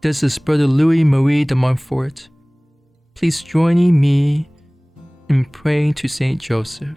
This is Brother Louis Marie de Montfort. Please join me in praying to Saint Joseph.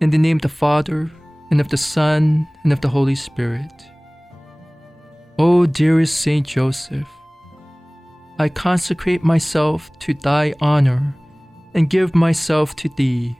In the name of the Father, and of the Son, and of the Holy Spirit. O dearest Saint Joseph, I consecrate myself to thy honor and give myself to thee,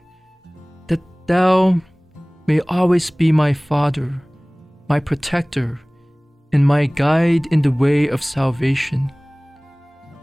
that thou may always be my Father, my protector, and my guide in the way of salvation.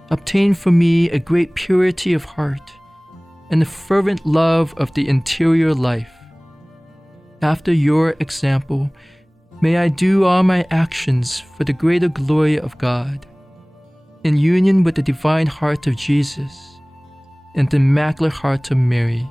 Obtain for me a great purity of heart and a fervent love of the interior life. After your example, may I do all my actions for the greater glory of God, in union with the divine heart of Jesus and the immaculate heart of Mary.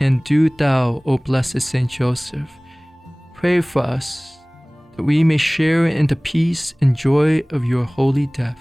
And do thou, O blessed Saint Joseph, pray for us that we may share in the peace and joy of your holy death.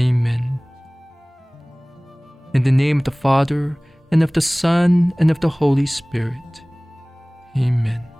Amen. In the name of the Father, and of the Son, and of the Holy Spirit. Amen.